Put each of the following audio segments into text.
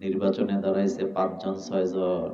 নির্বাচনে দাঁড়াইছে পাঁচজন, ছয়জন।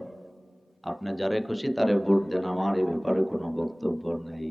আপনি যারে খুশি তারে ভোট দেন, আমার এই ব্যাপারে কোনো বক্তব্য নেই।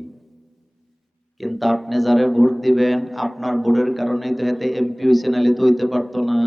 কিন্তু আপনি যারে ভোট দিবেন, আপনার ভোটের কারণেই তো এতে এমপি হয়েছে নাহলে তো হইতে পারতো না।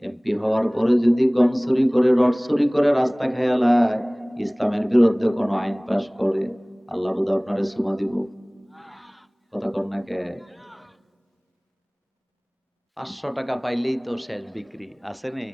এমপি হওয়ার পরে যদি গম চুরি করে, রড চুরি করে রাস্তা খেয়ালায় ইসলামের বিরুদ্ধে কোনো আইন পাশ করে, আল্লাহ বোধ আপনারে সুমা দিব। কথা কর না কে? পাঁচশো টাকা পাইলেই তো শেষ বিক্রি, আছে নে?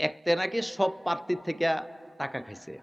একতে নাকি সব প্রার্থীর থেকে টাকা খাইছে।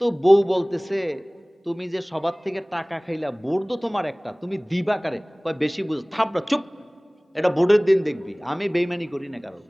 তো বউ বলতেছে, তুমি যে সবার থেকে টাকা খাইলা বোর্ড তো তোমার একটা, তুমি দিবা কারে? বেশি বুঝ থাপড়া চুপ, এটা বোর্ডের দিন দেখবি, আমি বেইমানি করি না কারণ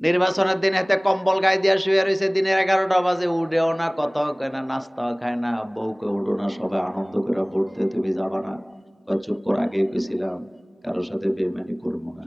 নির্বাচনের দিন হাতে কম্বল গায়ে দিয়া শুয়ে রয়েছে দিনের এগারোটা বাজে, উঠেও না কত খায় না, নাস্তাও খায় না বউকে উঠো না, সবাই আনন্দ করে পড়তে, তুমি যাবা না। চুপ করে আগে কইছিলাম, কারোর সাথে বেইমানি করব না।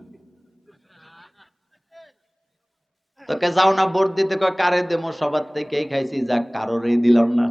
তোকে যাও না, ভোট দিতে, কয়, কারে দেবো, সবার থেকেই খাইছি, যাক, কারোরই দিলাম না।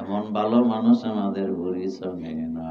এমন ভালো মানুষ আমাদের বুড়ি সঙ্গে না।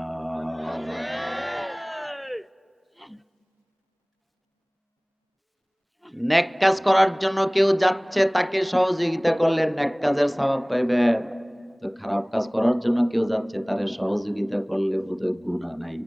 নেক কাজ করার জন্য কেউ যাচ্ছে, তাকে সহযোগিতা করলে নেক কাজের স্বভাব পাইবে। তো খারাপ কাজ করার জন্য কেউ যাচ্ছে, তারে সহযোগিতা করলে বোধহয় গুণা নাই।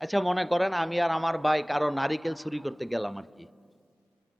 আচ্ছা মনে করেন আমি আর আমার ভাই কারও নারিকেল চুরি করতে গেলাম আর কি।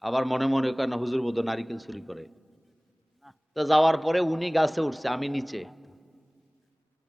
আবার মনে মনে করেন, হুজুর বোধ নারিকেল চুরি করে। তো যাওয়ার পরে উনি গাছে উঠছে, আমি নিচে।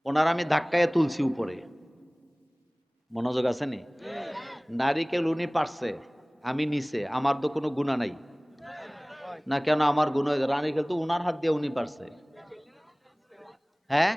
ওনার আমি ধাক্কায় তুলছি উপরে। মনোযোগ আছে নি? নারিকেল উনি পারছে আমি নিচে, আমার তো কোনো গুণা নাই। না কেন আমার গুণ হয়ে নারিকেল তো উনার হাত দিয়ে উনি পারছে। হ্যাঁ?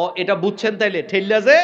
ও, এটা বুঝছেন তাইলে? ঠেললা যে?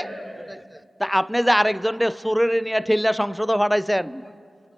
তা আপনি যে আরেকজনকে সোরের নিয়ে ঠেললা সংসদ ফাটাইছেন,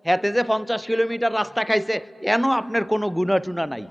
হেতে যে পঞ্চাশ কিলোমিটার রাস্তা খাইছে এন আপনার কোনো গুণা টুনা নাই?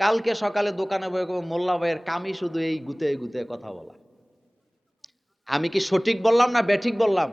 কালকে সকালে দোকানে বয়ে মোল্লা ভাইয়ের কামি শুধু এই গুতে গুতে কথা বলা। আমি কি সঠিক বললাম না ব্যাঠিক বললাম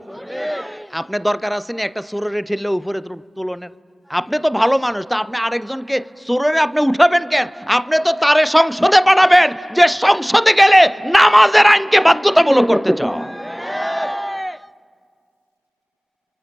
আপনি দরকার আছেন একটা সোরের ঠেললে উপরে তুল- তুলনের আপনি তো ভালো মানুষ তা আপনি আরেকজনকে সোরের আপনি উঠাবেন কেন আপনি তো তারে সংসদে পাঠাবেন যে সংসদে গেলে নামাজের আইনকে বাধ্যতামূলক করতে চাও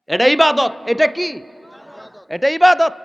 এটা ইবাদত এটা কি এটা ইবাদত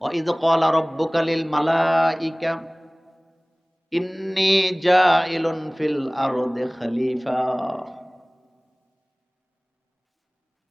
وإذ قال ربك للملائكة ইন্নি যা ইলন ফিল আরও খালিফা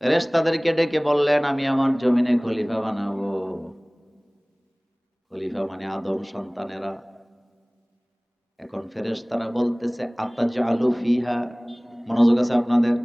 রেস্তাদেরকে ডেকে বললেন, আমি আমার জমিনে খলিফা বানাবো। খলিফা মানে আদম সন্তানেরা। এখন ফেরেশতারা বলতেছে আত্মা জালু ফিহা মনোযোগ আছে আপনাদের?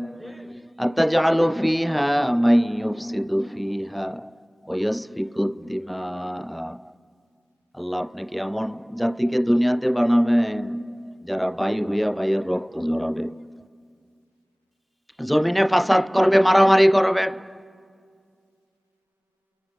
আত্মা জালু ফিহা মাইফ সিদু ফিহা ওয়াসফিকু দিমা আল্লাহ আপনাকে এমন জাতিকে দুনিয়াতে বানাবেন যারা বাই হইয়া বাইয়ের রক্ত জড়াবে জমিনে ফাসাদ করবে, মারামারি করবে।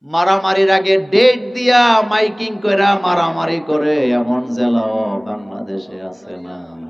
মারামারির আগে ডেট দিয়া মাইকিং করে মারামারি করে, এমন জেলাও বাংলাদেশে আছে না।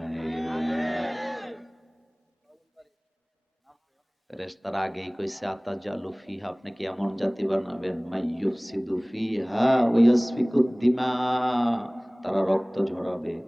ফেরেশতারা আগেই কইছে আতা জালু ফিহা, আপনি কি এমন জাতি বানাবেন? মাই ইউফসিদু ফিহা ওয়া ইয়াসফিকুদ দিমা। তারা রক্ত ঝরাবে।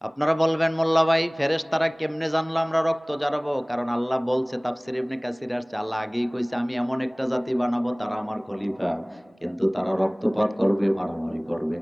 আপনারা বলবেন, মোল্লা ভাই, ফেরেশতারা কেমনে জানলো আমরা রক্ত ঝরাবো? কারণ আল্লাহ বলছে, তাফসির ইবনে কাসির আসছে, আল্লাহ আগেই কইছে, আমি এমন একটা জাতি বানাবো, তারা আমার খলিফা। কিন্তু তারা রক্তপাত করবে, মারামারি করবে।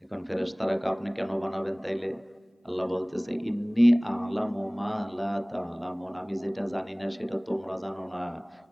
এখন ফেরেশতারাকে আপনি কেন বানাবেন তাইলে? আল্লাহ বলতেছে, ইন্নি আলামু মা লা তা'লামুন। আমি যেটা জানি না, সেটা তোমরা জানো না,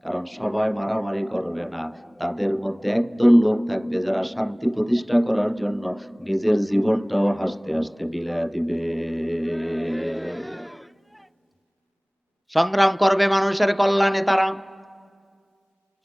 কারণ সবাই মারামারি করবে না। তাদের মধ্যে একদল লোক থাকবে যারা শান্তি প্রতিষ্ঠা করার জন্য নিজের জীবনটাও হাসতে হাসতে বিলায় দিবে। সংগ্রাম করবে মানুষের কল্যাণে তারা।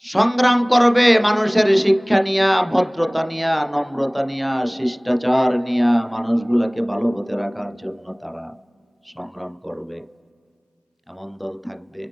সংগ্রাম করবে, মানুষের শিক্ষা নিয়া, ভদ্রতা নিয়া, নম্রতা নিয়া, শিষ্টাচার নিয়া, মানুষগুলাকে ভালো হতে রাখার জন্য তারা সংগ্রাম করবে। এমন দল থাকবে।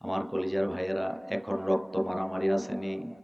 আমার কলিজার ভাইয়েরা, এখন রক্ত মারামারি আসেনি।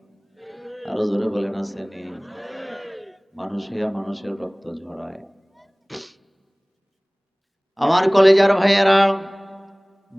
আরও জোরে বলেন, আসেনি। মানুষ হইয়া মানুষের রক্ত ঝরায়। আমার কলেজার ভাইয়েরা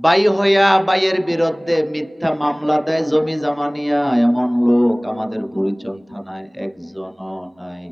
বাই হইয়া বাইয়ের বিরুদ্ধে মিথ্যা মামলা দেয়, জমি জামা নিয়া এমন লোক আমাদের বুড়িচং থানায় একজনও নাই।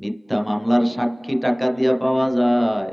মিথ্যা মামলার সাক্ষী টাকা দিয়া পাওয়া যায়,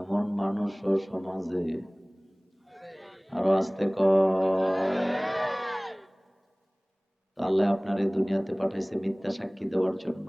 এমন মানুষও সমাজে আরও আসতে কয়। তো আল্লাহ আপনার এই দুনিয়াতে পাঠাইছে মিথ্যা সাক্ষী দেওয়ার জন্য।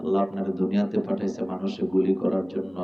আল্লাহ আপনার দুনিয়াতে পাঠাইছে মানুষে গুলি করার জন্য।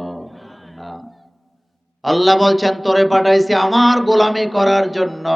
না। আল্লাহ বলছেন, তোরে পাঠাইছি আমার গোলামি করার জন্য।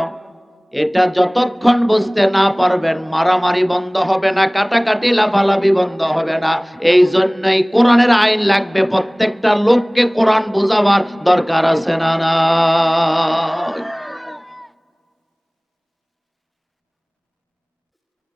এটা যতক্ষণ বুঝতে না পারবেন, মারামারি বন্ধ হবে না, কাটাকাটি লাফালাফি বন্ধ হবে না। এই জন্যই কোরআনের আইন লাগবে, প্রত্যেকটা লোককে কোরআন বোঝাবার দরকার আছে না না।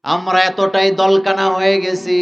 আমরা এতটাই দলকানা হয়ে গেছি।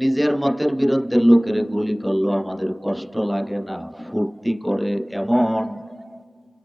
নিজের মতের বিরুদ্ধে লোকের গুলি করল আমাদের কষ্ট লাগে না, ফুর্তি করে এমন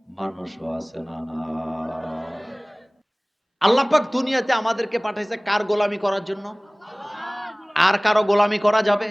মানুষও আছে না না। আল্লাপাক দুনিয়াতে আমাদেরকে পাঠাইছে কার গোলামি করার জন্য? আর কারও গোলামি করা যাবে?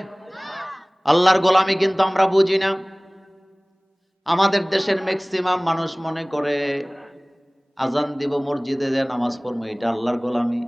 আল্লাহর গোলামি কিন্তু আমরা বুঝি না। আমাদের দেশের ম্যাক্সিমাম মানুষ মনে করে, আজান দিব মসজিদে যে নামাজ পড়ব, এটা আল্লাহর গোলামি।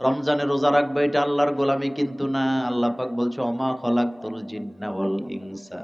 রমজানে রোজা রাখবে, এটা আল্লাহর গোলামি কিন্তু না। আল্লাহ পাক বলছে অমা খলাকতুল জিন্না ওয়াল ইনসা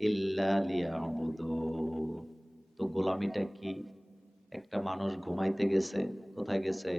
ইল্লা তো গোলামিটা কি? একটা মানুষ ঘুমাইতে গেছে, কোথায় গেছে?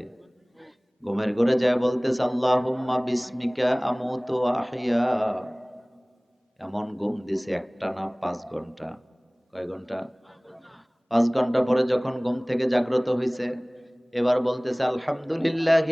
ঘুমের ঘরে যায় বলতেছে, আল্লাহুম্মা বিসমিকা আমুতু ওয়া আহইয়া এমন ঘুম দিছে একটা না পাঁচ ঘণ্টা। কয় ঘণ্টা? পাঁচ ঘণ্টা পরে যখন ঘুম থেকে জাগ্রত হয়েছে এবার বলতেছে, আলহামদুলিল্লাহ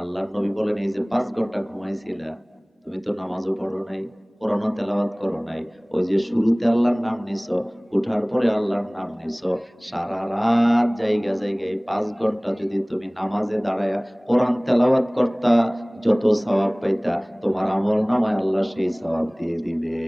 আল্লাহর নবী বলেন, এই যে পাঁচ ঘণ্টা ঘুমাইছিলা, তুমি তো নামাজও পড়ো নাই, কোরআনও তেলাওয়াত করো নাই। ওই যে শুরুতে আল্লাহর নাম নিছো, উঠার পরে আল্লাহর নাম নিছো, সারা রাত জায়গা জায়গায় পাঁচ ঘণ্টা যদি তুমি নামাজে দাঁড়ায় কোরআন তেলাওয়াত করতা, যত সওয়াব পাইতা, তোমার আমল নামায় আল্লাহ সেই সওয়াব দিয়ে দিবে।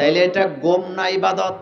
তাইলে এটা গোম না ইবাদত?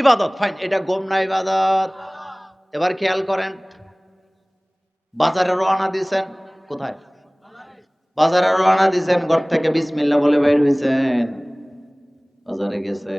ইবাদত ফাইন এটা গোম না ইবাদত। এবার খেয়াল করেন, বাজারে রওনা দিছেন কোথায়? বাজারে রওনা দিছেন ঘর থেকে বিসমিল্লাহ বলে বাইর হইছেন। বাজারে গেছে,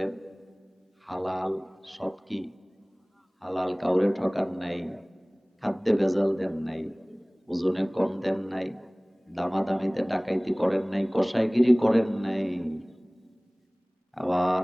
হালাল সব কি? হালাল কাউরে ঠকান নাই, খাদ্যে ভেজাল দেন নাই, ওজনে কম দেন নাই, দামাদামিতে ডাকাইতি করেন নাই, কষাইগিরি করেন নাই। আবার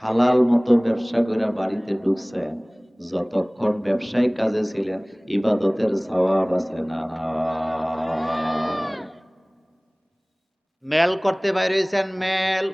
হালাল মতো ব্যবসা করে বাড়িতে ঢুকছেন, যতক্ষণ ব্যবসায়িক কাজে ছিলেন, ইবাদতের সওয়াব আছে না মেল করতে বাইরেছেন মেল।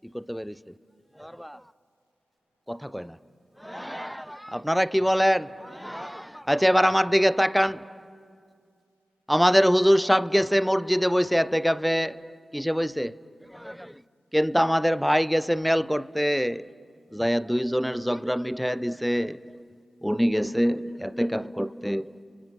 কি করতে বাইরেছে কথা কয় না। আপনারা কি বলেন? আচ্ছা এবার আমার দিকে তাকান। আমাদের হুজুর সাহেব গেছে, মসজিদে বইছে, এতে কাফে। কিসে বইছে? কিন্তু আমাদের ভাই গেছে মেল করতে। যাইয়া দুইজনের জগরা মিঠাই দিছে। উনি গেছে এতে কাফ করতে,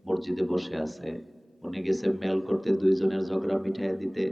মসজিদে বসে আছে। উনি গেছে মেল করতে, দুইজনের ঝগড়া মিঠাই দিতে।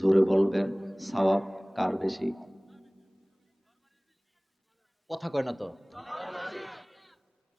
জোরে বলবেন, সওয়াব, কার বেশি? কথা কয় না তো?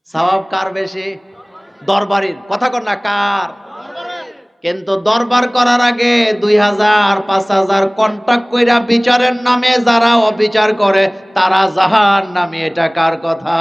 সওয়াব, কার বেশি? দরবারির। কথা কর না, কার? কিন্তু দরবার করার আগে দুই হাজার, পাঁচ হাজার কন্টাক্ট কইরা বিচারের নামে যারা অবিচার করে, তারা জাহান নামে, এটা কার কথা?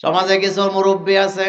সমাজে কিছু মুরব্বী আছে,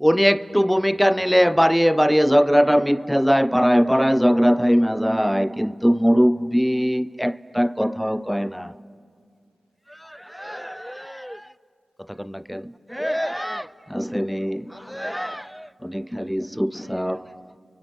উনি একটু ভূমিকা নিলে বাড়িয়ে বাড়িয়ে ঝগড়াটা মিথ্যে যায়, পাড়ায় পাড়ায় ঝগড়া থাইমা যায়, কিন্তু মুরব্বী একটা কথাও কয় না। কথা না কেন? আসেনি উনি খালি চুপচাপ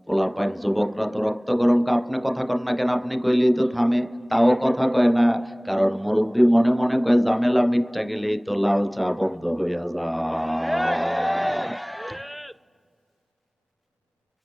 পোলা পাইন যুবকরা তো রক্ত গরম আপনি কথা কন না কেন? আপনি কইলেই তো থামে, তাও কথা কয় না। কারণ মুরব্বী মনে মনে কয় জামেলা মিটটা গেলেই তো লাল চা বন্ধ হইয়া যায়।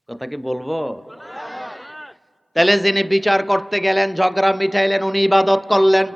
কথা কি বলব? তাহলে যিনি বিচার করতে গেলেন, ঝগড়া মিটাইলেন, উনি ইবাদত করলেন।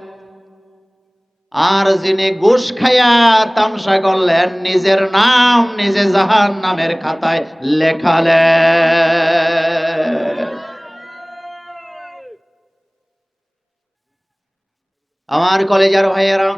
আর যিনি ঘুষ খাইয়া তামসা করলেন, নিজের নাম নিজে জাহান নামের খাতায় লেখালেন। আমার কলেজার ভাইয়েরা,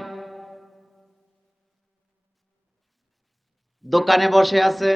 দোকানে বসে আছে,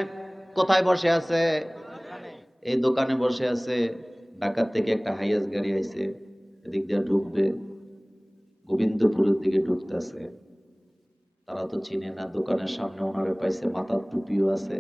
কোথায় বসে আছে? এই দোকানে বসে আছে ঢাকার থেকে একটা হাইয়াস গাড়ি আইছে, এদিক দিয়ে ঢুকবে। গোবিন্দপুরের দিকে ঢুকতেছে। তারা তো চিনে না, দোকানের সামনে ওনারে পাইছে, মাথার টুপিও আছে,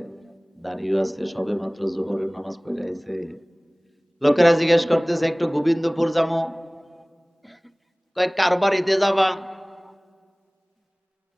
দাড়িও আছে, সবে মাত্র জোহরের নামাজ পড়ে আইছে। লোকেরা জিজ্ঞেস করতেছে, একটু গোবিন্দপুর যাব কয়, কার বাড়িতে যাবা?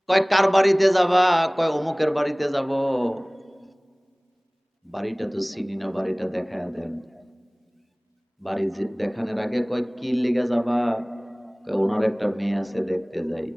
কয়, কার বাড়িতে যাবা? কয়, অমুকের বাড়িতে যাব। বাড়িটা তো চিনি না, বাড়িটা দেখায় দেন। বাড়ি দেখানোর আগে কয়, কি লেগে যাবা? ওনার একটা মেয়ে আছে দেখতে যাই।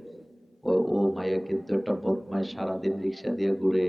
কয় ও মাইয়া কিন্তু একটা বদমাই সারাদিন রিক্সা দিয়ে ঘুরে।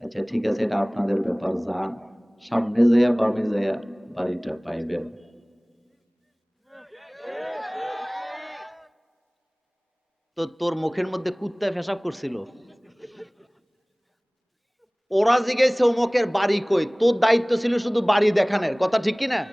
আচ্ছা ঠিক আছে এটা আপনাদের ব্যাপার যান। সামনে যাইয়া বামে যাইয়া বাড়িটা পাইবেন। তো তোর মুখের মধ্যে কুত্তায় পেশাব করছিল? ওরা জিজ্ঞেস অমুকের বাড়ি কই? তোর দায়িত্ব ছিল শুধু বাড়ি দেখানোর কথা ঠিক কি না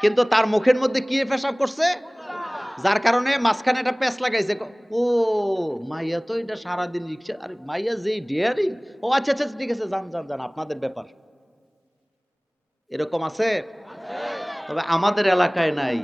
কিন্তু তার মুখের মধ্যে কি পেশাব করছে? যার কারণে মাঝখানে একটা প্যাঁচ লাগাইছে। ও, মাইয়া তো এটা সারাদিন রিক্সা আরে মাইয়া যেই ডেয়ারিং ও আচ্ছা আচ্ছা ঠিক আছে, যান যান যান, আপনাদের ব্যাপার। এরকম আছে? তবে আমাদের এলাকায় নাই।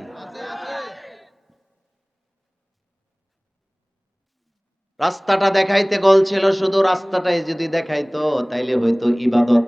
রাস্তাটা দেখাইতে গল ছিল, শুধু রাস্তাটাই যদি দেখাইতো, তাইলে হয়তো ইবাদত।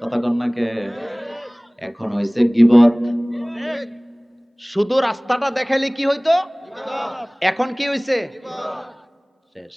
কথা কন্যাকে এখন হয়েছে গিবত। শুধু রাস্তাটা দেখাইলে কি হইতো? এখন কি হইছে? শেষ।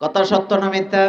কথা সত্য না মিথ্যা?